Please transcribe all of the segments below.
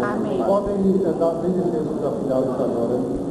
Amém. Podem dar bem-vindos à.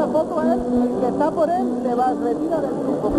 La foto a él, el que está por él se va, retira del grupo, ¿ok?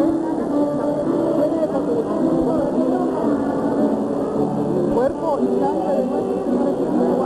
Tiene esa Cuerpo y sangre de nuestro Señor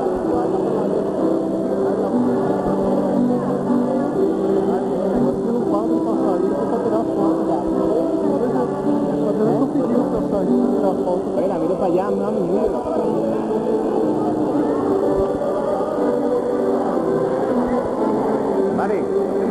mira para allá, mami, mira.